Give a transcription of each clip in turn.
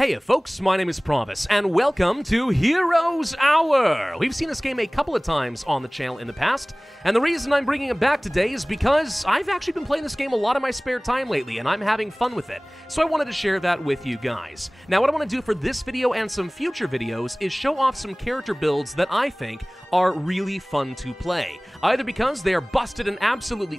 Hey folks, my name is Pravus, and welcome to Hero's Hour! We've seen this game a couple of times on the channel in the past, and the reason I'm bringing it back today is because I've actually been playing this game a lot of my spare time lately, and I'm having fun with it. So I wanted to share that with you guys. Now what I want to do for this video and some future videos is show off some character builds that I think are really fun to play, either because they are busted and absolutely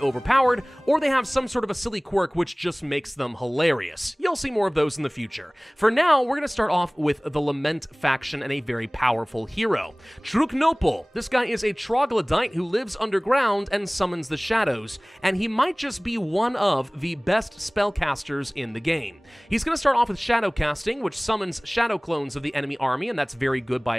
overpowered, or they have some sort of a silly quirk which just makes them hilarious. You'll see more of those in the future. For now, we're going to start off with the Lament faction and a very powerful hero. Truqnopl. This guy is a troglodyte who lives underground and summons the shadows, and he might just be one of the best spellcasters in the game. He's going to start off with shadow casting, which summons shadow clones of the enemy army, and that's very good by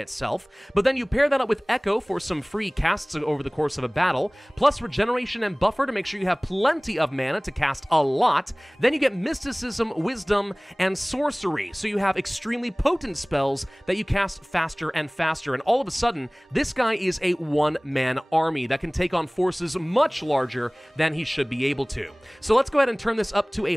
itself. But then you pair that up with Echo for some free casts over the course of a battle, plus regeneration and buffer to make sure you have plenty of mana to cast a lot. Then you get mysticism, wisdom, and sorcery. So you have extremely potent spells that you cast faster and faster. And all of a sudden, this guy is a one-man army that can take on forces much larger than he should be able to. So let's go ahead and turn this up to a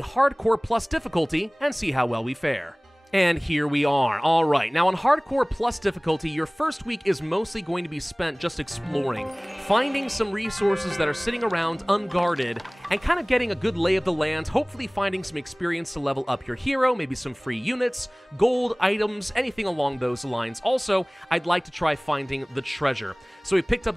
hardcore plus difficulty and see how well we fare. And here we are. All right, now on Hardcore Plus difficulty, your first week is mostly going to be spent just exploring, finding some resources that are sitting around unguarded, and kind of getting a good lay of the land, hopefully finding some experience to level up your hero, maybe some free units, gold, items, anything along those lines. Also, I'd like to try finding the treasure. So we picked up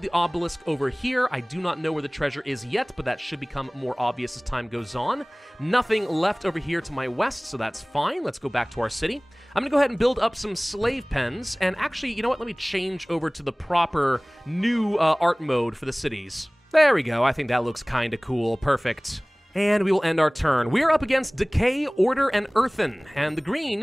the obelisk over here. I do not know where the treasure is yet, but that should become more obvious as time goes on. Nothing left over here to my west, so that's fine. Let's go back to our city. I'm going to go ahead and build up some slave pens, and actually, you know what? Let me change over to the proper new uh, art mode for the cities. There we go. I think that looks kind of cool. Perfect. And we will end our turn. We are up against Decay, Order, and Earthen, and the green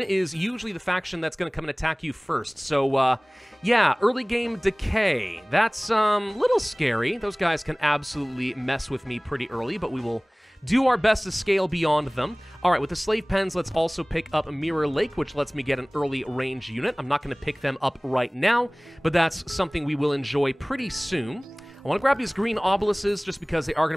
is usually the faction that's going to come and attack you first. So, uh, yeah, early game Decay. That's um, a little scary. Those guys can absolutely mess with me pretty early, but we will do our best to scale beyond them. All right, with the Slave Pens, let's also pick up Mirror Lake, which lets me get an early range unit. I'm not going to pick them up right now, but that's something we will enjoy pretty soon. I want to grab these green obelisks just because they are going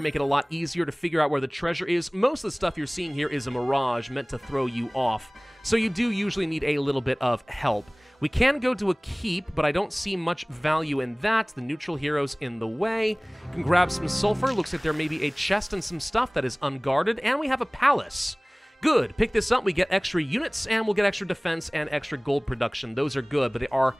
to make it a lot easier to figure out where the treasure is. Most of the stuff you're seeing here is a mirage meant to throw you off, so you do usually need a little bit of help. We can go to a keep, but I don't see much value in that. The neutral hero's in the way. Can grab some sulfur. Looks like there may be a chest and some stuff that is unguarded. And we have a palace. Good. Pick this up. We get extra units, and we'll get extra defense and extra gold production. Those are good, but they are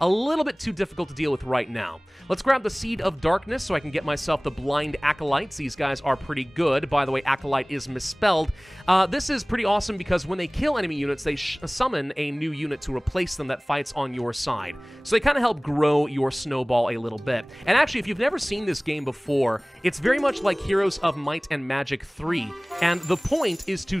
a little bit too difficult to deal with right now. Let's grab the Seed of Darkness so I can get myself the Blind Acolytes. These guys are pretty good. By the way, Acolyte is misspelled. Uh, this is pretty awesome because when they kill enemy units, they summon a new unit to replace them that fights on your side. So they kind of help grow your snowball a little bit. And actually, if you've never seen this game before, it's very much like Heroes of Might and Magic 3. And the point is to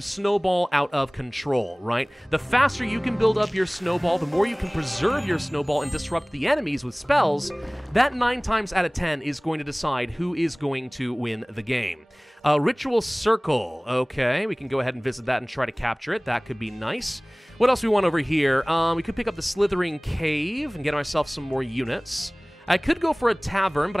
snowball out of control, right? The faster you can build up your snowball, the more you can preserve your snowball and disrupt the enemies with spells, that 9 times out of 10 is going to decide who is going to win the game. Uh, Ritual Circle. Okay, we can go ahead and visit that and try to capture it. That could be nice. What else we want over here? Um, we could pick up the Slithering Cave and get ourselves some more units. I could go for a tavern, but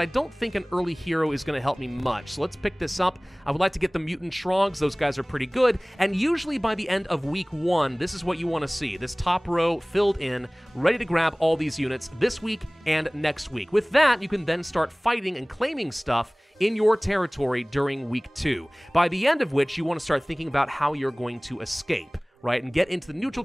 I don't think an early hero is going to help me much. So let's pick this up. I would like to get the mutant trogs. Those guys are pretty good. And usually by the end of week one, this is what you want to see. This top row filled in, ready to grab all these units this week and next week. With that, you can then start fighting and claiming stuff in your territory during week two, by the end of which you want to start thinking about how you're going to escape right, and get into the neutral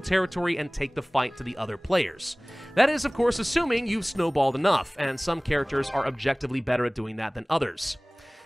territory and take the fight to the other players. That is, of course, assuming you've snowballed enough, and some characters are objectively better at doing that than others.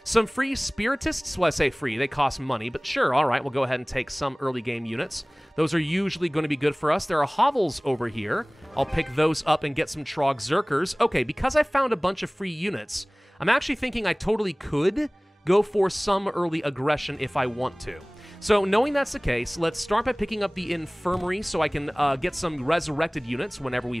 Some free Spiritists, well, I say free, they cost money, but sure, all right, we'll go ahead and take some early game units. Those are usually going to be good for us. There are hovels over here. I'll pick those up and get some Trog Zerkers. Okay, because I found a bunch of free units, I'm actually thinking I totally could go for some early aggression if I want to. So knowing that's the case, let's start by picking up the infirmary so I can uh, get some resurrected units whenever we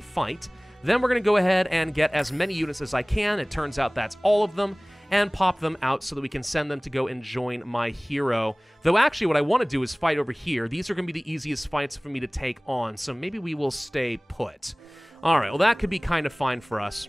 fight. Then we're going to go ahead and get as many units as I can. It turns out that's all of them and pop them out so that we can send them to go and join my hero. Though actually what I want to do is fight over here. These are going to be the easiest fights for me to take on, so maybe we will stay put. Alright, well that could be kind of fine for us.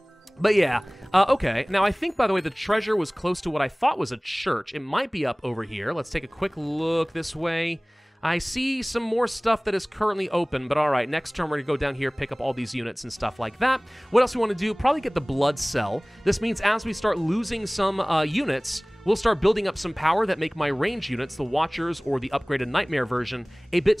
But yeah, uh, okay. Now, I think, by the way, the treasure was close to what I thought was a church. It might be up over here. Let's take a quick look this way. I see some more stuff that is currently open, but all right, next turn we're going to go down here, pick up all these units and stuff like that. What else we want to do? Probably get the blood cell. This means as we start losing some uh, units, We'll start building up some power that make my range units, the Watchers or the upgraded Nightmare version, a bit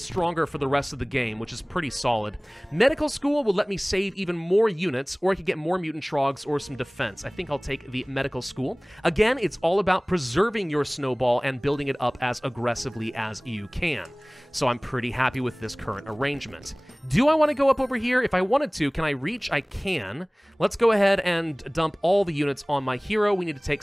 stronger for the rest of the game, which is pretty solid. Medical School will let me save even more units, or I could get more Mutant Trogs or some defense. I think I'll take the Medical School. Again, it's all about preserving your Snowball and building it up as aggressively as you can. So I'm pretty happy with this current arrangement. Do I want to go up over here? If I wanted to, can I reach? I can. Let's go ahead and dump all the units on my hero. We need to take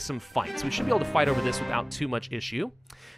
some fights. We should be able to fight over this without too much issue.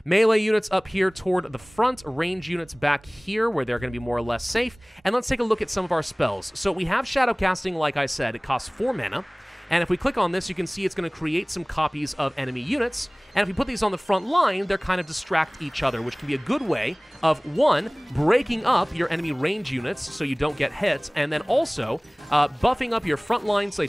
Melee units up here toward the front, range units back here where they're going to be more or less safe. And let's take a look at some of our spells. So we have Shadow Casting, like I said, it costs 4 mana. And if we click on this, you can see it's going to create some copies of enemy units. And if we put these on the front line, they're kind of distract each other, which can be a good way of, one, breaking up your enemy range units so you don't get hit, and then also uh, buffing up your front line so they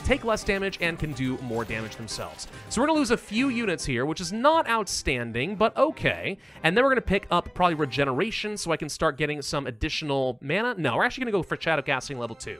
take less damage and can do more damage themselves. So we're going to lose a few units here, which is not outstanding, but okay. And then we're going to pick up probably regeneration so I can start getting some additional mana. No, we're actually going to go for Shadow Casting level 2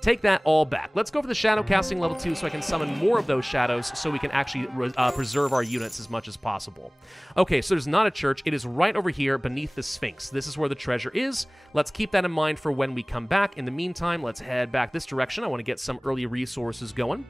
take that all back. Let's go for the shadow casting level 2 so I can summon more of those shadows so we can actually uh, preserve our units as much as possible. Okay, so there's not a church. It is right over here beneath the Sphinx. This is where the treasure is. Let's keep that in mind for when we come back. In the meantime, let's head back this direction. I want to get some early resources going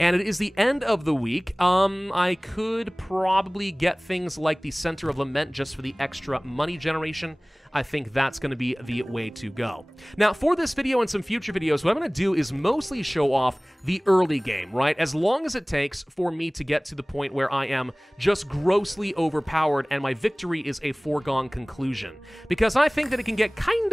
and it is the end of the week. Um, I could probably get things like the Center of Lament just for the extra money generation. I think that's going to be the way to go. Now, for this video and some future videos, what I'm going to do is mostly show off the early game, right? As long as it takes for me to get to the point where I am just grossly overpowered and my victory is a foregone conclusion. Because I think that it can get kind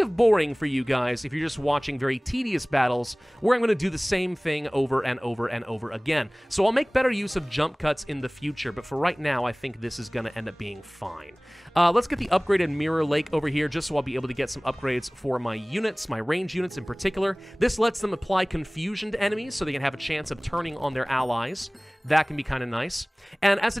of boring for you guys if you're just watching very tedious battles where I'm going to do the same thing over and over and over again. So I'll make better use of jump cuts in the future, but for right now, I think this is going to end up being fine. Uh, let's get the upgraded Mirror Lake over here just so I'll be able to get some upgrades for my units, my range units in particular. This lets them apply confusion to enemies so they can have a chance of turning on their allies. That can be kind of nice. And as a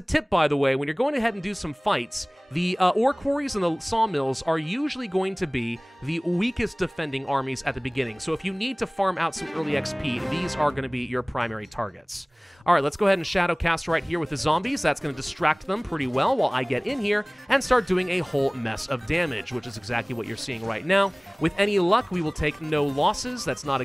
tip, by the way, when you're going ahead and do some fights, the uh, ore quarries and the sawmills are usually going to be the weakest defending armies at the beginning. So if you need to farm out some early XP, these are going to be your primary targets. All right, let's go ahead and shadow cast right here with the zombies. That's going to distract them pretty well while I get in here and start doing a whole mess of damage, which is exactly what you're seeing right now. With any luck, we will take no losses. That's not a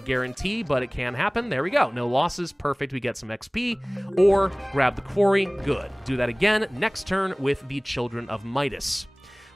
guarantee, but it can happen. There we go. No losses. Perfect. We get some XP. Or grab the quarry. Good. Do that again next turn with the Children of Midas.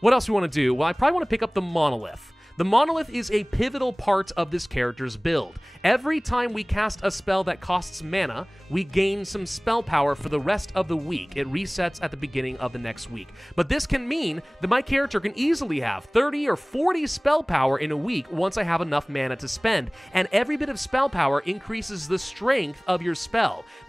What else we want to do? Well, I probably want to pick up the Monolith. The Monolith is a pivotal part of this character's build. Every time we cast a spell that costs mana, we gain some spell power for the rest of the week. It resets at the beginning of the next week. But this can mean that my character can easily have 30 or 40 spell power in a week once I have enough mana to spend. And every bit of spell power increases the strength of your spell.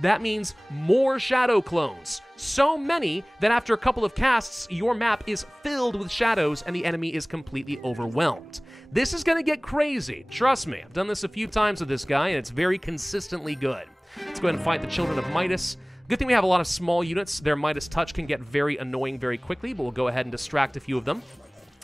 That means more shadow clones so many that after a couple of casts, your map is filled with shadows and the enemy is completely overwhelmed. This is going to get crazy. Trust me, I've done this a few times with this guy, and it's very consistently good. Let's go ahead and fight the Children of Midas. Good thing we have a lot of small units. Their Midas Touch can get very annoying very quickly, but we'll go ahead and distract a few of them.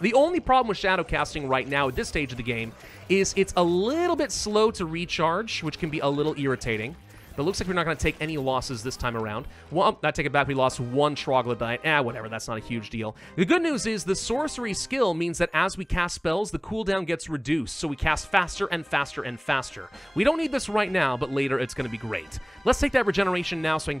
The only problem with shadow casting right now at this stage of the game is it's a little bit slow to recharge, which can be a little irritating. But it looks like we're not going to take any losses this time around. Well, I take it back. We lost one troglodyte. Ah, whatever. That's not a huge deal. The good news is the sorcery skill means that as we cast spells, the cooldown gets reduced, so we cast faster and faster and faster. We don't need this right now, but later it's going to be great. Let's take that regeneration now so I can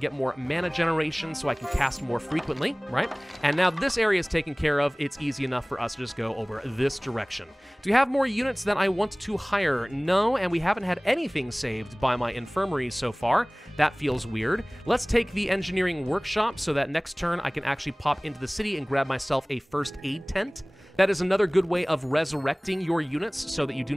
get more mana generation so I can cast more frequently, right? And now this area is taken care of, it's easy enough for us to just go over this direction. Do we have more units that I want to hire? No, and we haven't had anything saved by my infirmary so far far. That feels weird. Let's take the engineering workshop so that next turn I can actually pop into the city and grab myself a first aid tent. That is another good way of resurrecting your units so that you do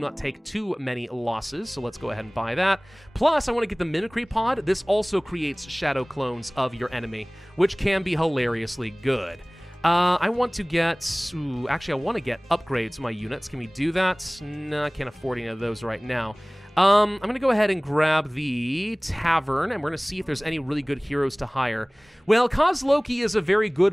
not take too many losses. So let's go ahead and buy that. Plus, I want to get the Mimicry Pod. This also creates shadow clones of your enemy, which can be hilariously good. Uh, I want to get... Ooh, actually, I want to get upgrades to my units. Can we do that? No, I can't afford any of those right now. Um, I'm going to go ahead and grab the Tavern, and we're going to see if there's any really good heroes to hire. Well, Kozloki is a very good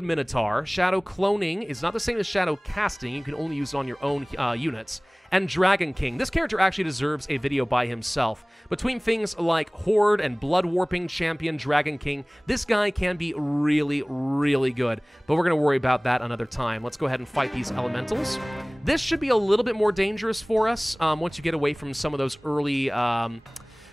Minotaur. Shadow Cloning is not the same as Shadow Casting. You can only use it on your own uh, units and Dragon King. This character actually deserves a video by himself. Between things like Horde and Blood Warping Champion Dragon King, this guy can be really, really good. But we're going to worry about that another time. Let's go ahead and fight these elementals. This should be a little bit more dangerous for us um, once you get away from some of those early... Um,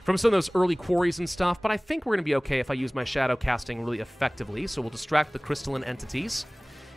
from some of those early quarries and stuff, but I think we're going to be okay if I use my shadow casting really effectively, so we'll distract the crystalline entities.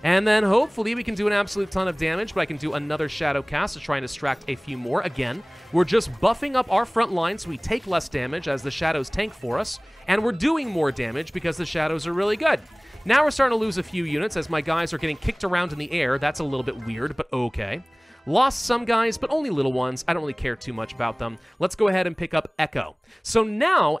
And then hopefully we can do an absolute ton of damage, but I can do another Shadow Cast to try and distract a few more. Again, we're just buffing up our front line so we take less damage as the Shadows tank for us, and we're doing more damage because the Shadows are really good. Now we're starting to lose a few units as my guys are getting kicked around in the air. That's a little bit weird, but okay. Lost some guys, but only little ones. I don't really care too much about them. Let's go ahead and pick up Echo. So now,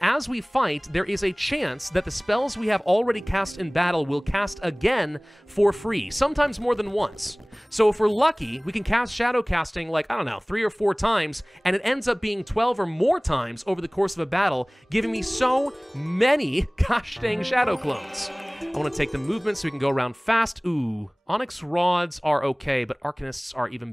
as we fight, there is a chance that the spells we have already cast in battle will cast again for free, sometimes more than once. So if we're lucky, we can cast Shadow Casting like, I don't know, three or four times, and it ends up being 12 or more times over the course of a battle, giving me so many gosh dang Shadow Clones. I want to take the movement so we can go around fast. Ooh, Onyx Rods are okay, but Arcanists are even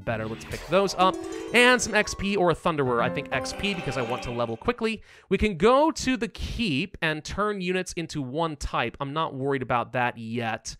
better. Let's pick those up. And some XP or a Thunderer. I think XP because I want to level quickly. We can go to the Keep and turn units into one type. I'm not worried about that yet.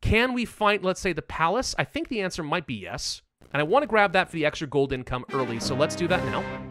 Can we fight, let's say, the Palace? I think the answer might be yes. And I want to grab that for the extra gold income early, so let's do that now.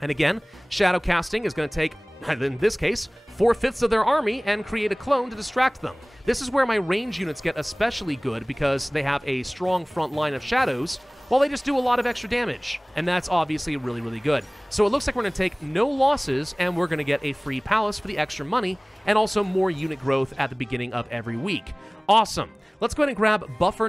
And again, shadow casting is going to take, in this case, four-fifths of their army and create a clone to distract them. This is where my range units get especially good because they have a strong front line of shadows, while they just do a lot of extra damage. And that's obviously really, really good. So it looks like we're going to take no losses, and we're going to get a free palace for the extra money, and also more unit growth at the beginning of every week. Awesome. Let's go ahead and grab Buffer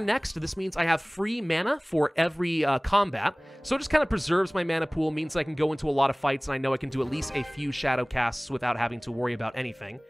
next. This means I have free mana for every uh, combat. So it just kind of preserves my mana pool, means I can go into a lot of fights, and I know I can do at least a few shadow casts without having to worry about anything.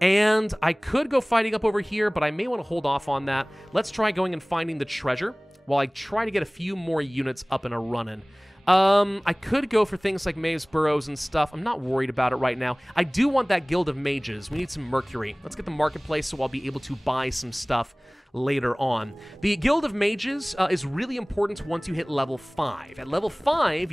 And I could go fighting up over here, but I may want to hold off on that. Let's try going and finding the treasure while I try to get a few more units up and a running. Um, I could go for things like Maze Burrows and stuff. I'm not worried about it right now. I do want that Guild of Mages. We need some Mercury. Let's get the marketplace so I'll be able to buy some stuff later on. The Guild of Mages uh, is really important once you hit level 5. At level 5,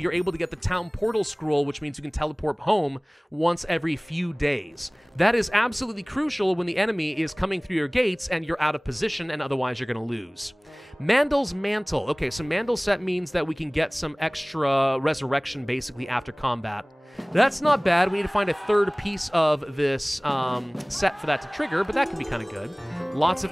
you're able to get the Town Portal Scroll, which means you can teleport home once every few days. That is absolutely crucial when the enemy is coming through your gates and you're out of position and otherwise you're going to lose. Mandel's Mantle. Okay, so Mandal set means that we can get some extra resurrection basically after combat. That's not bad. We need to find a third piece of this um, set for that to trigger, but that could be kind of good. Lots of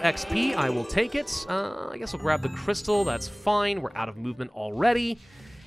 XP. I will take it. Uh, I guess I'll grab the crystal. That's fine. We're out of movement already.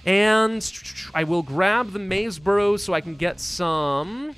And I will grab the maze burrows so I can get some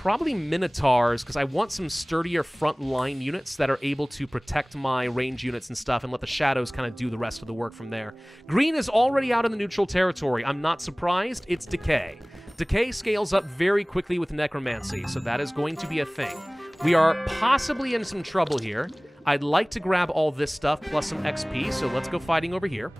probably Minotaurs, because I want some sturdier front line units that are able to protect my range units and stuff and let the shadows kind of do the rest of the work from there. Green is already out in the neutral territory. I'm not surprised. It's Decay. Decay scales up very quickly with Necromancy, so that is going to be a thing. We are possibly in some trouble here. I'd like to grab all this stuff plus some XP, so let's go fighting over here.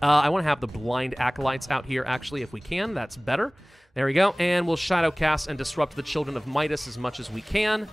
Uh, I want to have the Blind Acolytes out here, actually, if we can. That's better. There we go. And we'll Shadow Cast and Disrupt the Children of Midas as much as we can.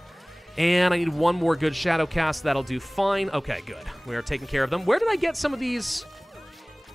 And I need one more good Shadow Cast. That'll do fine. Okay, good. We are taking care of them. Where did I get some of these...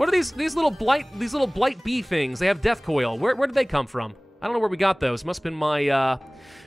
What are these these little blight these little blight bee things? They have death coil. Where where did they come from? I don't know where we got those. Must have been my uh,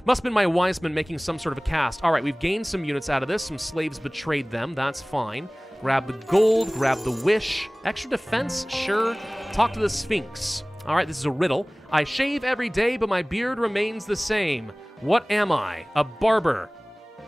must have been my Wiseman making some sort of a cast. All right, we've gained some units out of this. Some slaves betrayed them. That's fine. Grab the gold. Grab the wish. Extra defense. Sure. Talk to the Sphinx. All right, this is a riddle. I shave every day, but my beard remains the same. What am I? A barber.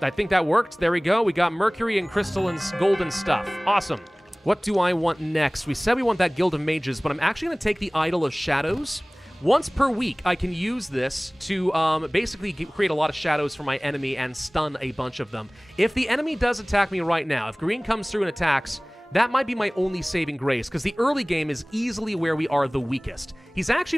I think that worked. There we go. We got mercury and crystal and golden stuff. Awesome. What do I want next? We said we want that Guild of Mages, but I'm actually going to take the Idol of Shadows. Once per week, I can use this to um, basically create a lot of shadows for my enemy and stun a bunch of them. If the enemy does attack me right now, if green comes through and attacks, that might be my only saving grace, because the early game is easily where we are the weakest. He's actually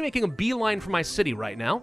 making a beeline for my city right now.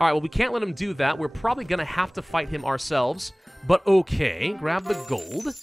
All right, well, we can't let him do that. We're probably going to have to fight him ourselves. But okay, grab the gold.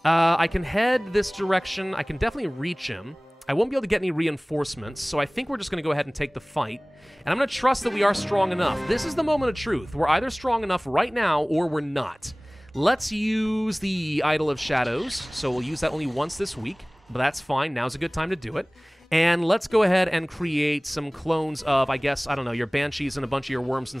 Uh, I can head this direction. I can definitely reach him. I won't be able to get any reinforcements, so I think we're just going to go ahead and take the fight. And I'm going to trust that we are strong enough. This is the moment of truth. We're either strong enough right now or we're not. Let's use the Idol of Shadows. So we'll use that only once this week, but that's fine. Now's a good time to do it. And let's go ahead and create some clones of, I guess, I don't know, your Banshees and a bunch of your worms and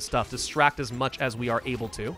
stuff. Distract as much as we are able to.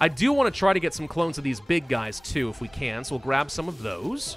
I do want to try to get some clones of these big guys, too, if we can. So we'll grab some of those.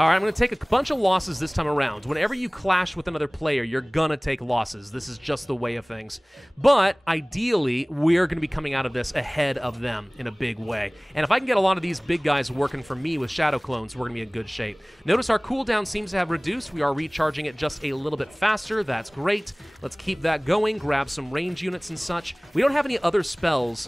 All right, I'm going to take a bunch of losses this time around. Whenever you clash with another player, you're going to take losses. This is just the way of things. But ideally, we're going to be coming out of this ahead of them in a big way. And if I can get a lot of these big guys working for me with Shadow Clones, we're going to be in good shape. Notice our cooldown seems to have reduced. We are recharging it just a little bit faster. That's great. Let's keep that going, grab some range units and such. We don't have any other spells,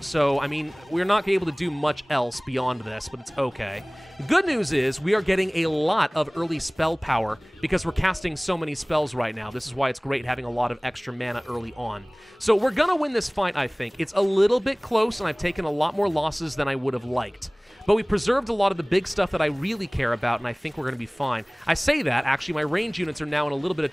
so, I mean, we're not able to do much else beyond this, but it's okay. Good news is we are getting a lot of early spell power because we're casting so many spells right now. This is why it's great having a lot of extra mana early on. So we're going to win this fight, I think. It's a little bit close, and I've taken a lot more losses than I would have liked. But we preserved a lot of the big stuff that I really care about, and I think we're going to be fine. I say that, actually, my range units are now in a little bit of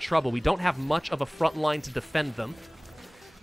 trouble. We don't have much of a front line to defend them.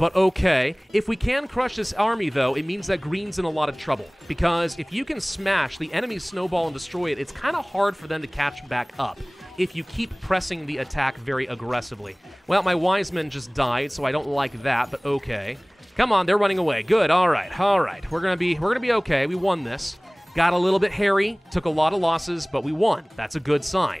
But okay. If we can crush this army, though, it means that Green's in a lot of trouble. Because if you can smash the enemy's snowball and destroy it, it's kind of hard for them to catch back up if you keep pressing the attack very aggressively. Well, my Wiseman just died, so I don't like that, but okay. Come on, they're running away. Good, all right, all right. We're gonna be we're gonna be okay. We won this. Got a little bit hairy, took a lot of losses, but we won. That's a good sign.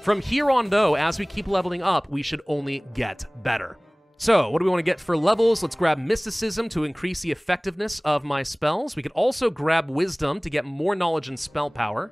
From here on, though, as we keep leveling up, we should only get better. So, what do we want to get for levels? Let's grab Mysticism to increase the effectiveness of my spells. We could also grab Wisdom to get more knowledge and spell power.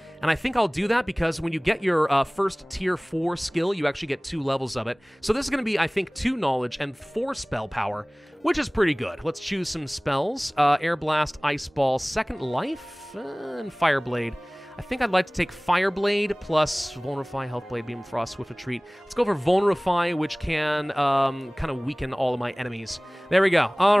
And I think I'll do that because when you get your uh, first tier 4 skill, you actually get two levels of it. So this is going to be, I think, 2 knowledge and 4 spell power, which is pretty good. Let's choose some spells. Uh, Air Blast, Ice Ball, Second Life, and Fire Blade. I think I'd like to take Fireblade plus Vulnerify, Health Blade, Beam Frost, Swift Retreat. Let's go for Vulnerify, which can um, kind of weaken all of my enemies. There we go. All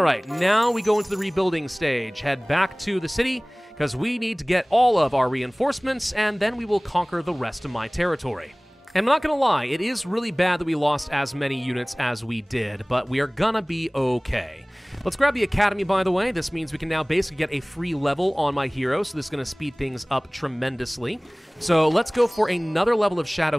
right, now we go into the rebuilding stage. Head back to the city, because we need to get all of our reinforcements, and then we will conquer the rest of my territory. And I'm not gonna lie, it is really bad that we lost as many units as we did, but we are gonna be okay. Let's grab the Academy, by the way. This means we can now basically get a free level on my hero, so this is going to speed things up tremendously. So let's go for another level of shadow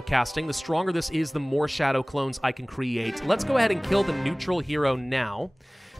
casting. The stronger this is, the more shadow clones I can create. Let's go ahead and kill the neutral hero now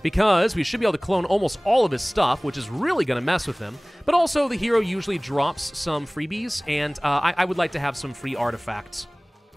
because we should be able to clone almost all of his stuff, which is really going to mess with him. But also, the hero usually drops some freebies, and uh, I, I would like to have some free artifacts.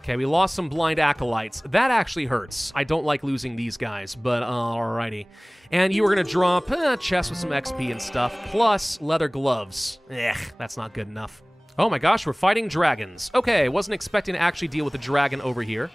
Okay, we lost some blind acolytes. That actually hurts. I don't like losing these guys, but uh, alrighty. And you were to drop a chest with some XP and stuff, plus leather gloves. Eh, that's not good enough. Oh my gosh, we're fighting dragons. Okay, wasn't expecting to actually deal with a dragon over here.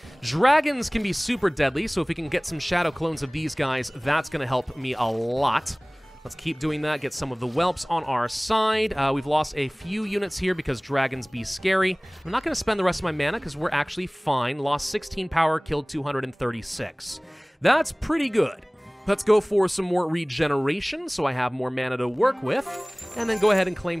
Dragons can be super deadly, so if we can get some shadow clones of these guys, that's to help me a lot. Let's keep doing that, get some of the whelps on our side. Uh, we've lost a few units here because dragons be scary. I'm not going to spend the rest of my mana because we're actually fine. Lost 16 power, killed 236. That's pretty good. Let's go for some more regeneration so I have more mana to work with. And then go ahead and claim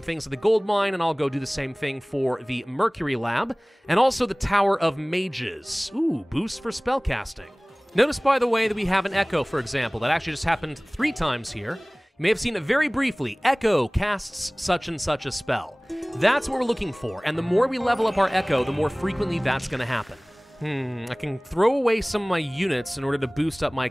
things at the gold mine, and I'll go do the same thing for the Mercury Lab. And also the Tower of Mages. Ooh, boost for spellcasting. Notice, by the way, that we have an Echo, for example. That actually just happened three times here. You may have seen it very briefly. Echo casts such and such a spell. That's what we're looking for, and the more we level up our Echo, the more frequently that's going to happen. Hmm, I can throw away some of my units in order to boost up my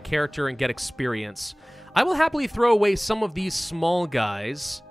character and get experience. I will happily throw away some of these small guys,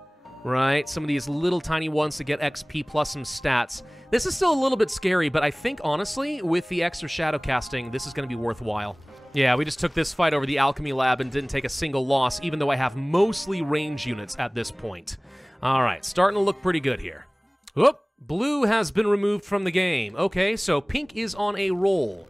right? Some of these little tiny ones to get XP plus some stats. This is still a little bit scary, but I think, honestly, with the extra shadow casting, this is going to be worthwhile. Yeah, we just took this fight over the Alchemy Lab and didn't take a single loss, even though I have mostly range units at this point. All right, starting to look pretty good here. Whoop, blue has been removed from the game. Okay, so pink is on a roll.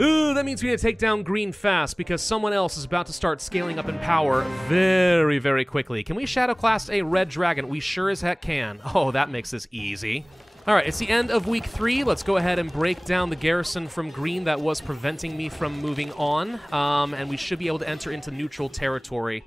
Ooh, that means we need to take down green fast because someone else is about to start scaling up in power very, very quickly. Can we shadow class a red dragon? We sure as heck can. Oh, that makes this easy. All right, it's the end of week three. Let's go ahead and break down the garrison from green that was preventing me from moving on. Um, and we should be able to enter into neutral territory.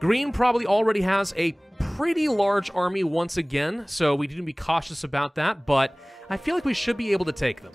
Green probably already has a pretty large army once again, so we need to be cautious about that, but I feel like we should be able to take them.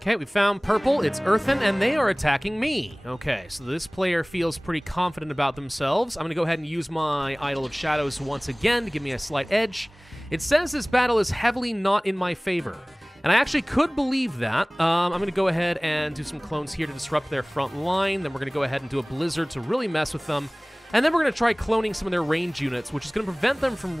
Okay, we found purple, it's earthen, and they are attacking me. Okay, so this player feels pretty confident about themselves. I'm to go ahead and use my Idol of Shadows once again to give me a slight edge. It says this battle is heavily not in my favor. And I actually could believe that. Um, I'm going to go ahead and do some clones here to disrupt their front line. Then we're going to go ahead and do a blizzard to really mess with them. And then we're going to try cloning some of their range units, which is going to prevent them from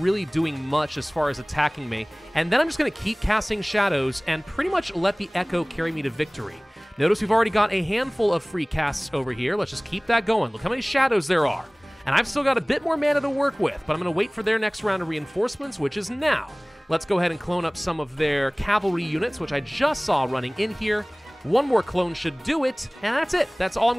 really doing much as far as attacking me. And then I'm just going to keep casting shadows and pretty much let the Echo carry me to victory. Notice we've already got a handful of free casts over here. Let's just keep that going. Look how many shadows there are. And I've still got a bit more mana to work with, but I'm going to wait for their next round of reinforcements, which is now. Let's go ahead and clone up some of their cavalry units, which I just saw running in here. One more clone should do it, and that's it. That's all I'm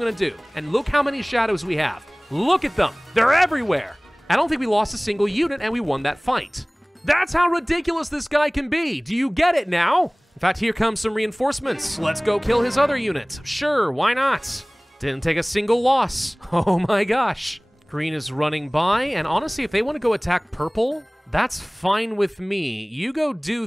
going to do. And look how many shadows we have. Look at them. They're everywhere. I don't think we lost a single unit, and we won that fight. That's how ridiculous this guy can be. Do you get it now? In fact, here comes some reinforcements. Let's go kill his other unit. Sure, why not? Didn't take a single loss. Oh my gosh. Green is running by, and honestly, if they want to go attack purple, that's fine with me. You go do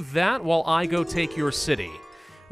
that while I go take your city.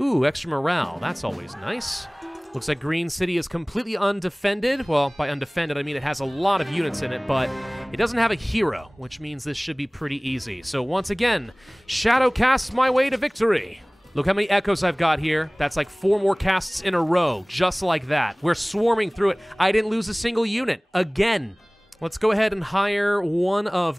Ooh, extra morale. That's always nice. Looks like Green City is completely undefended. Well, by undefended, I mean it has a lot of units in it, but it doesn't have a hero, which means this should be pretty easy. So once again, Shadow casts my way to victory. Look how many echoes I've got here. That's like four more casts in a row, just like that. We're swarming through it. I didn't lose a single unit. Again. Let's go ahead and hire one of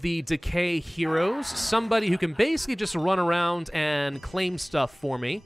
the Decay heroes, somebody who can basically just run around and claim stuff for me.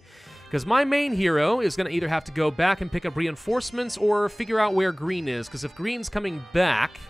Because my main hero is going to either have to go back and pick up reinforcements or figure out where Green is. Because if Green's coming back,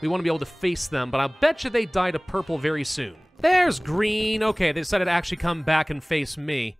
we want to be able to face them. But I'll bet you they die to purple very soon. There's Green. Okay, they decided to actually come back and face me.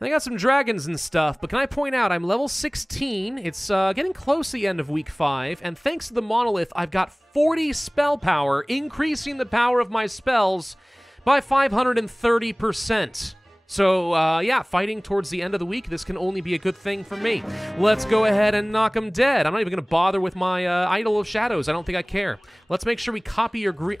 I got some dragons and stuff, but can I point out I'm level 16. It's uh, getting close to the end of week 5, and thanks to the monolith, I've got 40 spell power, increasing the power of my spells by 530%. So, uh, yeah, fighting towards the end of the week, this can only be a good thing for me. Let's go ahead and knock them dead. I'm not even going to bother with my uh, Idol of Shadows. I don't think I care. Let's make sure we copy your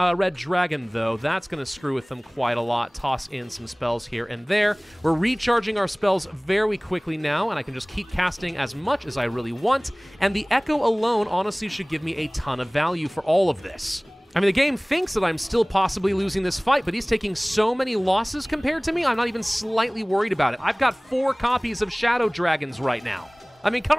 uh, Red Dragon, though. That's going to screw with them quite a lot. Toss in some spells here and there. We're recharging our spells very quickly now, and I can just keep casting as much as I really want. And the Echo alone, honestly, should give me a ton of value for all of this. I mean, the game thinks that I'm still possibly losing this fight, but he's taking so many losses compared to me, I'm not even slightly worried about it. I've got four copies of Shadow Dragons right now. I mean, come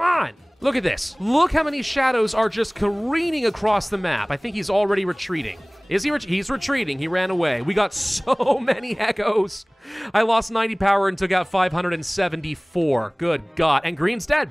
on! Look at this. Look how many shadows are just careening across the map. I think he's already retreating. Is he? Ret he's retreating. He ran away. We got so many echoes. I lost 90 power and took out 574. Good God. And Green's dead.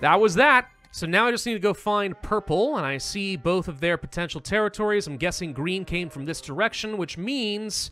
That was that. So now I just need to go find purple, and I see both of their potential territories. I'm guessing green came from this direction, which means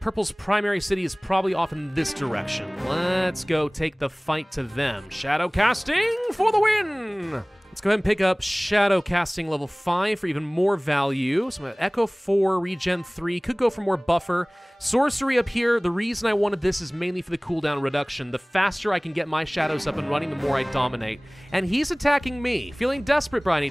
purple's primary city is probably off in this direction. Let's go take the fight to them. Shadow casting for the win! Let's go ahead and pick up Shadow Casting level 5 for even more value. So I'm Echo 4, Regen 3. Could go for more buffer. Sorcery up here, the reason I wanted this is mainly for the cooldown reduction. The faster I can get my Shadows up and running, the more I dominate. And he's attacking me. Feeling desperate by any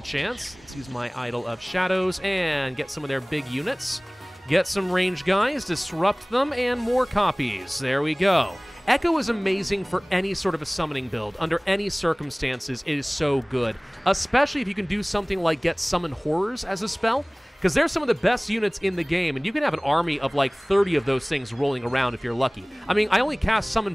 chance. Let's use my Idol of Shadows and get some of their big units. Get some range guys, disrupt them, and more copies. There we go. Echo is amazing for any sort of a summoning build. Under any circumstances, it is so good. Especially if you can do something like get Summon Horrors as a spell. Because they're some of the best units in the game, and you can have an army of like 30 of those things rolling around if you're lucky. I mean, I only cast Summon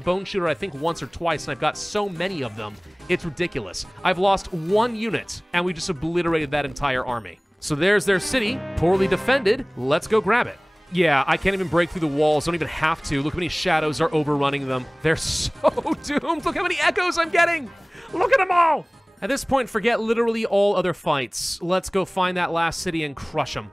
Bone Shooter, I think, once or twice, and I've got so many of them. It's ridiculous. I've lost one unit, and we just obliterated that entire army. So there's their city, poorly defended. Let's go grab it. Yeah, I can't even break through the walls. Don't even have to. Look how many shadows are overrunning them. They're so doomed. Look how many echoes I'm getting. Look at them all. At this point, forget literally all other fights. Let's go find that last city and crush them.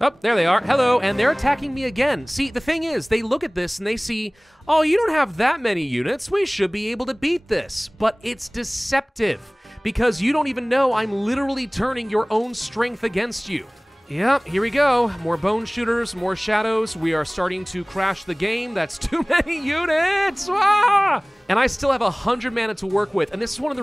Oh, there they are. Hello, and they're attacking me again. See, the thing is, they look at this and they see, oh, you don't have that many units. We should be able to beat this. But it's deceptive because you don't even know I'm literally turning your own strength against you. Yep, here we go. More bone shooters, more shadows. We are starting to crash the game. That's too many units! Ah! And I still have 100 mana to work with, and this is one of the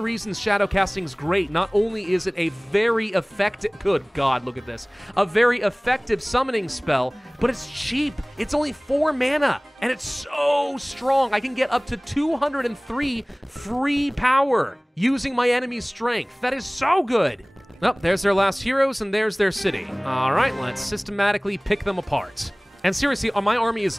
reasons Shadow Casting is great. Not only is it a very effective... Good God, look at this. A very effective summoning spell, but it's cheap. It's only 4 mana, and it's so strong. I can get up to 203 free power using my enemy's strength. That is so good. Well, there's their last heroes, and there's their city. All right, let's systematically pick them apart. And seriously, uh, my army is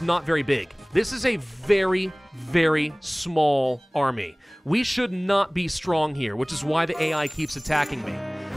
not very big. This is a very, very small army. We should not be strong here, which is why the AI keeps attacking me.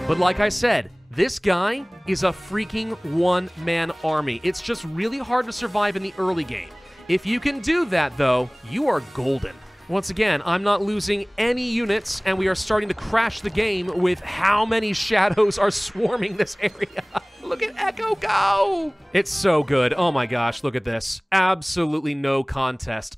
But like I said, this guy is a freaking one-man army. It's just really hard to survive in the early game. If you can do that, though, you are golden. Once again, I'm not losing any units, and we are starting to crash the game with how many shadows are swarming this area. Look at Echo go! It's so good. Oh my gosh, look at this. Absolutely no contest.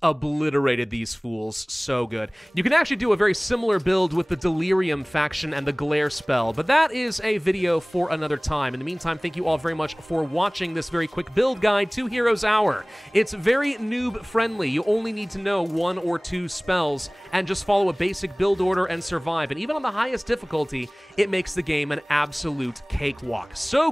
Obliterated these fools. So good. You can actually do a very similar build with the Delirium faction and the Glare spell, but that is a video for another time. In the meantime, thank you all very much for watching this very quick build guide to Hero's Hour. It's very noob friendly. You only need to know one or two spells and just follow a basic build order and survive. And even on the highest difficulty, it makes the game an absolute cakewalk. So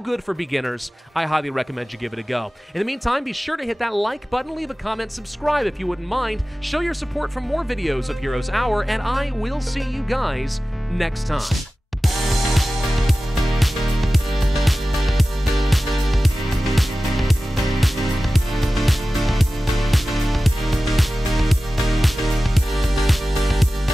good for beginners. I highly recommend you give it a go. In the meantime, be sure to hit that like button, leave a comment, subscribe if you wouldn't mind, show your support for more videos of Hero's Hour, and I will see you guys next time.